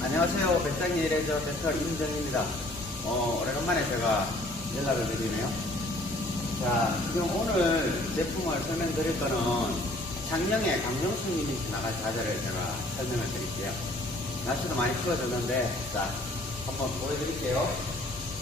안녕하세요. 배짱이 레저 배터 임정입니다. 어, 오래간만에 제가 연락을 드리네요. 자, 지금 오늘 제품을 설명드릴 거는 작년에 강정수님이 나갈 자재를 제가 설명을 드릴게요. 날씨도 많이 추워졌는데, 자, 한번 보여드릴게요.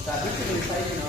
자, 느끼는 사이즈는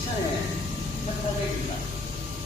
2000에 1800입니다.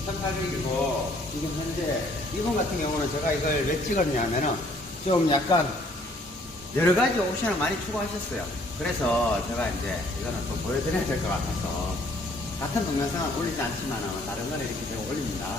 1800이고, 지금 현재 이분 같은 경우는 제가 이걸 왜 찍었냐면은 좀 약간 여러 가지 옵션을 많이 추구하셨어요. 그래서 제가 이제 이거는 또 보여드려야 될 것 같아서 같은 동영상은 올리지 않지만 다른 거는 이렇게 제가 올립니다.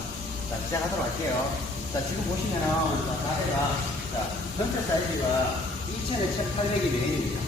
자, 시작하도록 할게요. 자, 지금 보시면은 자, 가래가 자, 전체 사이즈가 2000에 1800이 메인입니다.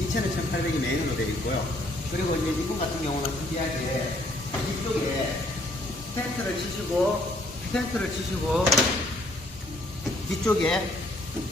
2000에 1800이 메인으로 되어 있고요. 그리고 이제 이분 같은 경우는 특이하게 뒤쪽에 텐트를 치시고 텐트를 치시고 뒤쪽에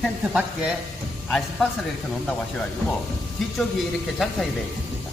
텐트 밖에 아이스박스를 이렇게 놓는다고 하셔가지고 뒤쪽이 이렇게 장착이 되어 있습니다.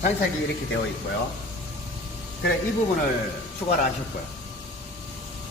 장착이 이렇게 되어 있고요. 그래 이 부분을 추가를 하셨고요.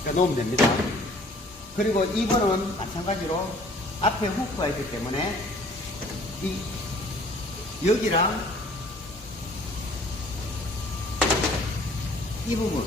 그러니까 놓으면 됩니다. 그리고 이번은 마찬가지로 앞에 후크가 있기 때문에 이 여기랑 이 부분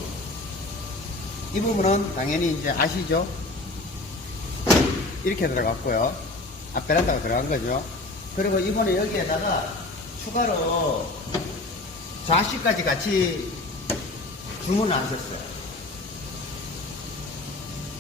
이 부분은 당연히 이제 아시죠? 이렇게 들어갔고요. 앞 베란다가 들어간 거죠. 그리고 이번에 여기에다가 추가로 좌식까지 같이 주문을 하셨어요.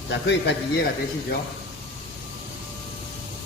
자, 거기까지 이해가 되시죠?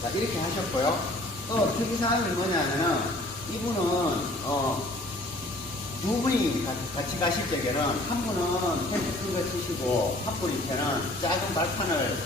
자, 이렇게 하셨고요. 또 특이사항이 뭐냐면은 이분은 어, 두 분이 가- 같이 가실 적에는 한 분은 텐트 큰거 치시고 한 분한테는 작은 발판을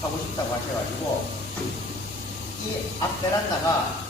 하고 싶다고 하셔가지고 이 앞 베란다가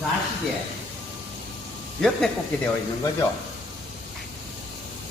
좌식에 옆에 꽂게 되어 있는 거죠.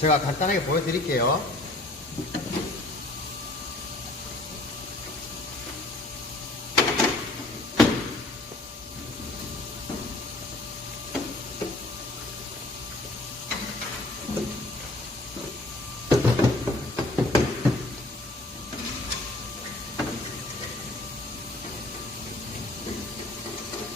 제가 간단하게 보여드릴게요.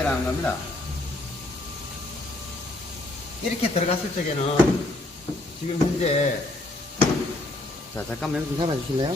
들어가는 겁니다. 이렇게 들어갔을 적에는 지금 현재 자 잠깐만 좀 잡아주실래요?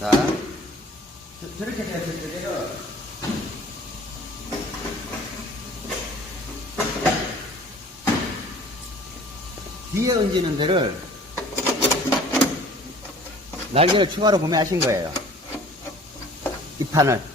자 저, 저렇게 되었을 적에는 뒤에 얹는 데를 날개를 추가로 구매하신 거예요. 이 판을.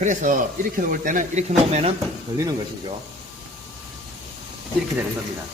그래서 이렇게 놓을 때는 이렇게 놓으면은 걸리는 것이죠. 이렇게 되는 겁니다.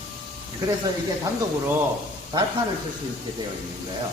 그래서 이게 단독으로 발판을 쓸 수 있게 되어 있는 거예요.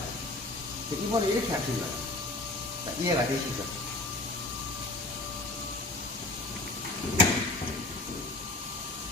이번에 이렇게 하신 거예요. 자, 이해가 되시죠?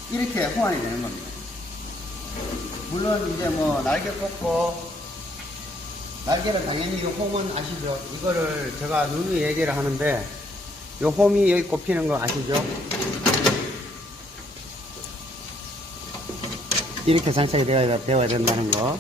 이렇게 호환이 되는 겁니다. 물론 이제 뭐 날개 꽂고 날개는 당연히 이 홈은 아시죠? 이거를 제가 누누이 얘기를 하는데 요 홈이 여기 꼽히는 거 아시죠? 이렇게 장착이 되어야, 되어야 된다는 거.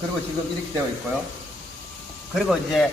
그리고 지금 이렇게 되어 있고요. 그리고 이제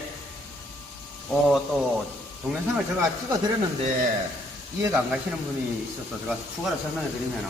어, 또 동영상을 제가 찍어 드렸는데 이해가 안 가시는 분이 있어서 제가 추가로 설명해 드리면은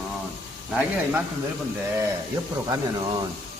날개가 이만큼 넓은데 옆으로 가면은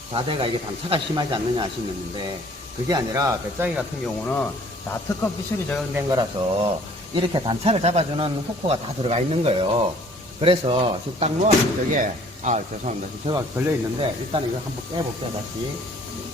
자대가 이게 단차가 심하지 않느냐 하시는데 그게 아니라 배짱이 같은 경우는 다 특허 기술이 적용된 거라서 이렇게 단차를 잡아주는 후크가 다 들어가 있는 거예요. 그래서 지금 딱 놓았을 적에 아 죄송합니다. 지금 제가 걸려 있는데 일단 이거 한번 빼볼게요 다시.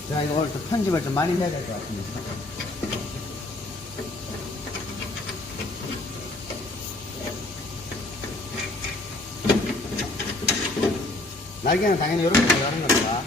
제가 이거 오늘 좀 편집을 좀 많이 해야 될 것 같습니다. 날개는 당연히 이렇게 들어가는 겁니다.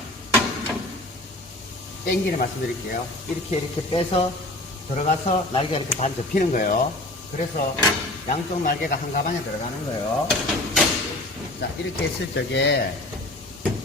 땡기를 말씀드릴게요. 이렇게 이렇게 빼서 들어가서 날개가 이렇게 반 접히는 거예요. 그래서 양쪽 날개가 한 가방에 들어가는 거예요. 자, 이렇게 했을 적에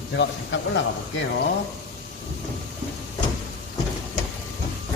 제가 잠깐 올라가 볼게요.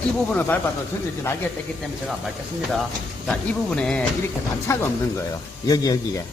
이 부분을 밟아도 저기 이렇게 날개가 뗐기 때문에 제가 안 밟겠습니다. 자, 이 부분에 이렇게 단차가 없는 거예요. 여기, 여기에.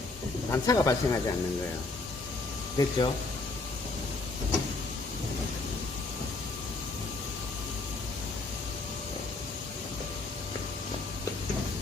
단차가 발생하지 않는 거예요. 됐죠?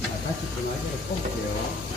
아, 다시 등하기를 꼽을게요.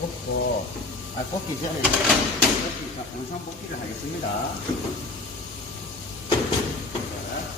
꼽고, 아, 꼽기 전에, 꼽기, 자, 영상 뽑기를 하겠습니다. 자.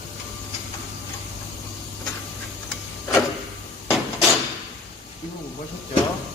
이 부분 보셨죠?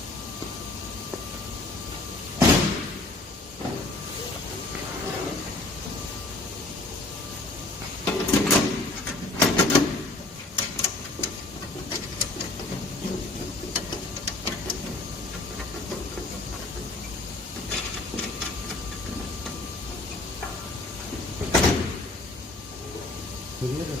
거기에서 잡으면 이렇게 들어가겠습니다.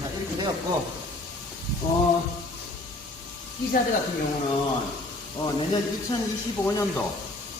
자, 이렇게 되었고, 어, 이 자재 같은 경우는, 어, 내년 2025년도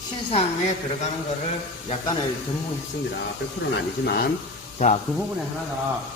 신상에 들어가는 거를 약간을 전문했습니다. 100%는 아니지만. 자, 그 부분에 하나가,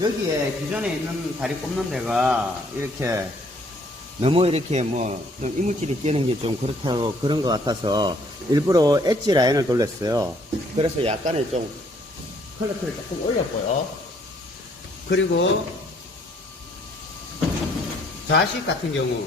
여기에 기존에 있는 다리 꼽는 데가 이렇게 너무 이렇게 뭐, 좀 이물질이 끼는 게 좀 그렇다고 그런 것 같아서 일부러 엣지 라인을 돌렸어요. 그래서 약간의 좀 퀄리티를 조금 올렸고요. 그리고 좌식 같은 경우,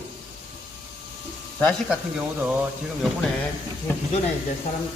좌식 같은 경우도 지금 요번에 기존에 이제 사람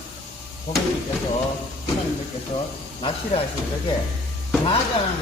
고객님께서, 사장님께서 낚시를 하실 적에 가장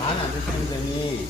마음에 안 드시는 점이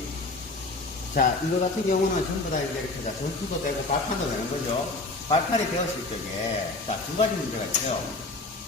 자, 이거 같은 경우는 전부 다 이제 이렇게 자, 전투도 되고 발판도 되는 거죠. 발판이 되었을 적에, 자, 두 가지 문제가 있어요.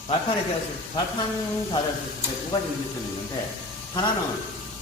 발판이 되었을, 발판 다 되었을 때 두 가지 문제점이 있는데, 하나는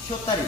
쇼다리.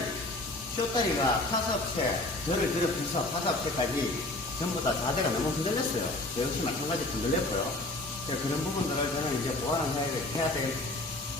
쇼다리가 타사업체, 저를 들여 부서 타사업체까지 전부 다 자재가 너무 흔들렸어요. 저 역시 마찬가지 흔들렸고요. 그런 부분들을 저는 이제 보완을 해야, 해야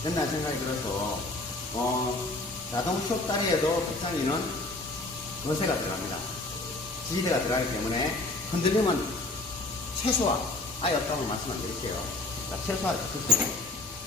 된다는 생각이 들어서, 어, 자동 쇼다리에도 피타니는 거세가 들어갑니다. 지지대가 들어가기 때문에 흔들리면 최소화, 아예 없다고 말씀을 드릴게요. 자, 최소화.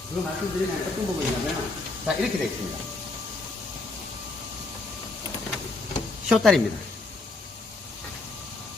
그거 말씀드리면 어떤 부분이냐면, 자, 이렇게 되어 있습니다. 쇼다리입니다.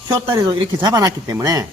쇼다리도 이렇게 잡아놨기 때문에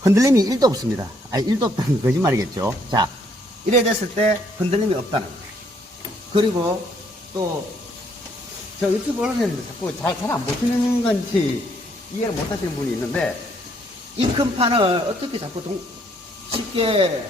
흔들림이 1도 없습니다. 아니, 1도 없다는 거짓말이겠죠. 자, 이래 됐을 때 흔들림이 없다는 거예요. 그리고 또, 저 유튜브 올리는데 자꾸 잘, 잘 안 보시는 건지 이해를 못 하시는 분이 있는데, 이 큰 판을 어떻게 자꾸 동, 쉽게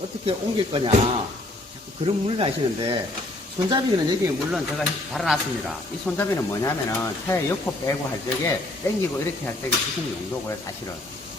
어떻게 옮길 거냐. 자꾸 그런 문의를 하시는데, 손잡이는 여기 물론 제가 달아놨습니다. 이 손잡이는 뭐냐면은 차에 옆코 빼고 할 적에 당기고 이렇게 할때 쓰시는 용도고요, 사실은.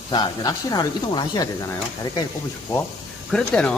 자, 낚시를 하러 이동을 하셔야 되잖아요. 다리까지 꼽으셨고. 그럴 때는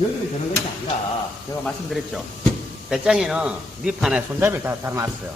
여기를 드는 것이 아니라 제가 말씀드렸죠. 배짱에는 밑판에 손잡이를 다 달아놨어요.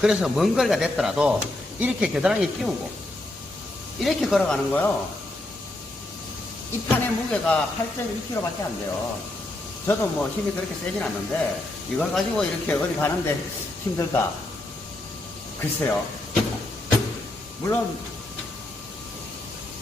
그래서 먼 거리가 됐더라도 이렇게 겨드랑이에 끼우고 이렇게 걸어가는 거요. 이 판의 무게가 8.2kg밖에 안 돼요. 저도 뭐 힘이 그렇게 세진 않는데 이걸 가지고 이렇게 어디 가는데 힘들다. 글쎄요. 물론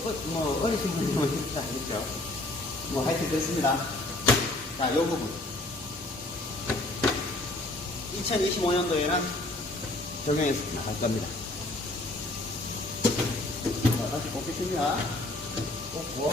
어, 뭐 어리신 분이 뭐 힘들다 하겠죠. 뭐 하여튼 그렇습니다. 자, 요 부분. 2025년도에는 적용해서 나갈 겁니다. 자, 다시 꼽겠습니다. 꼽고.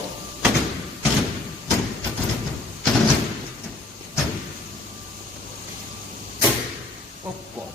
꼽고.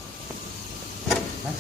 다시.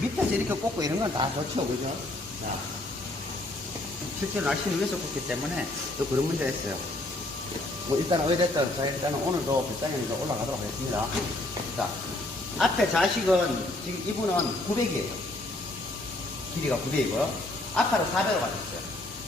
밑에서 이렇게 꼽고 이런 건 다 좋죠, 그죠? 자. 실제로 날씨는 위에서 꼽기 때문에 또 그런 문제가 있어요. 뭐 일단 어찌됐든 자 일단은 오늘도 별장에서 올라가도록 하겠습니다. 자 앞에 좌식은 지금 이분은 900이에요. 길이가 900이고요. 앞으로 400으로 가졌어요.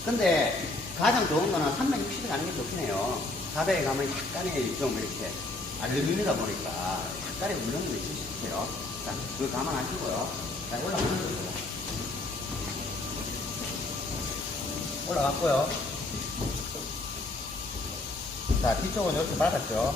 근데 가장 좋은 거는 360에 가는 게 좋긴 해요. 400에 가면 약간의 좀 이렇게 알루미늄이다 보니까 약간의 울렁임이 있을 수 있어요. 자, 그거 감안하시고요. 자, 올라가는 거죠. 올라갔고요. 자, 뒤쪽은 이렇게 밟았죠.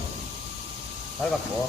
밟았고.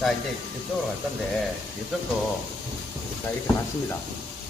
자, 이제 이쪽으로 갈 건데, 이쪽도, 자, 이렇게 맞습니다.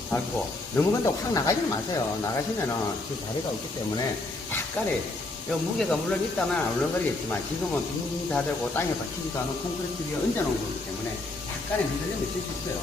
밟고. 너무 근데 확 나가지는 마세요. 나가시면은 지금 다리가 없기 때문에 약간의, 이 무게가 물론 있다면 안 울렁거리겠지만 지금은 빙빙 다 되고 땅에 박히지도 않은 콘크리트 위에 얹어놓은 거기 때문에 약간의 흔들림이 있을 수 있어요.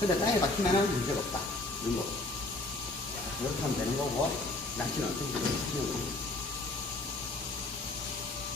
근데 땅에 박히면은 문제가 없다. 이런 거. 이렇게 하면 되는 거고, 낚시는 어떻게 치는 거고.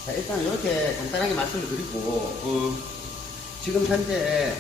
자, 일단 이렇게 간단하게 말씀을 드리고, 어, 지금 현재,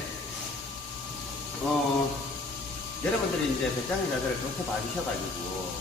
어, 여러분들이 이제 배짱이 자들을 좋게 봐주셔가지고,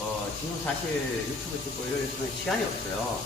어, 지금 사실 유튜브 찍고 수는 시간이 없어요.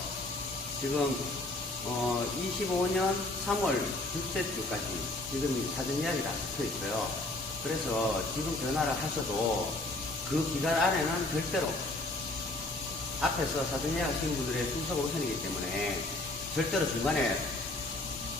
지금, 어, 25년 3월 둘째 주까지 지금 사전 다 붙어 있어요. 그래서 지금 전화를 하셔도 그 기간 안에는 절대로 앞에서 사전 예약하신 분들의 순서가 우선이기 때문에 절대로 중간에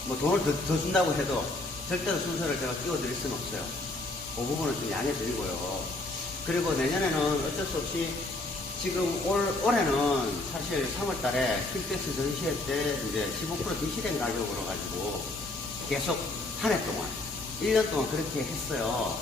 뭐 돈을 더, 더 준다고 해도 절대로 순서를 제가 띄워드릴 수는 없어요. 그 부분은 좀 양해 드리고요. 그리고 내년에는 어쩔 수 없이 지금 올, 올해는 사실 3월 달에 킬텍스 전시회 때 이제 15% DC된 가격으로 가지고 계속 한 해 동안, 1년 동안 그렇게 했어요.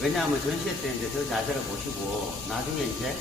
왜냐하면 전시회 때 이제 저 자재를 보시고 나중에 이제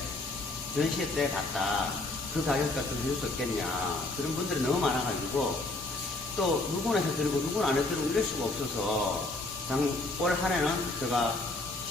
전시회 때 갔다. 그 가격값을 해줄 수 없겠냐. 그런 분들이 너무 많아가지고 또 누구나 해드리고 누구나 안 해드리고 이럴 수가 없어서 올 한 해는 제가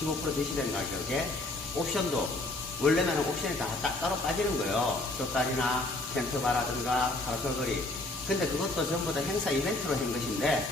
15% 대시된 가격에 옵션도 원래는 옵션이 다 따, 따로 빠지는 거예요. 숏다리나 텐트바라든가 파라솔거리. 근데 그것도 전부 다 행사 이벤트로 한 것인데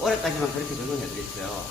올해까지만 그렇게 적용해드렸어요.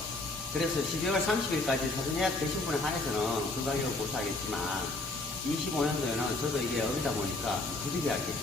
그래서 12월 30일까지 사전 예약 되신 분에 한해서는 그 가격을 고사하겠지만 25년도에는 저도 이게 어리다 보니까 부득이하게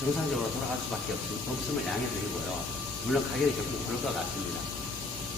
정상적으로 돌아갈 수밖에 없, 없음을 양해 드리고요. 물론 가격이 조금 그럴 것 같습니다.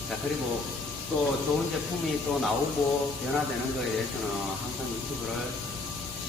자, 그리고 또 좋은 제품이 또 나오고 변화되는 거에 대해서는 항상 유튜브를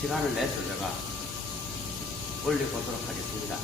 시간을 내서 제가 올려보도록 하겠습니다.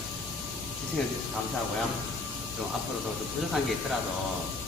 시청해주셔서 감사하고요. 좀 앞으로도 좀 부족한 게 있더라도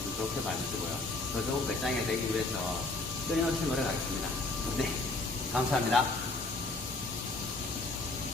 좀 좋게 봐주시고요. 더 좋은 배짱이 되기 위해서 끊임없이 노력하겠습니다. 네, 감사합니다.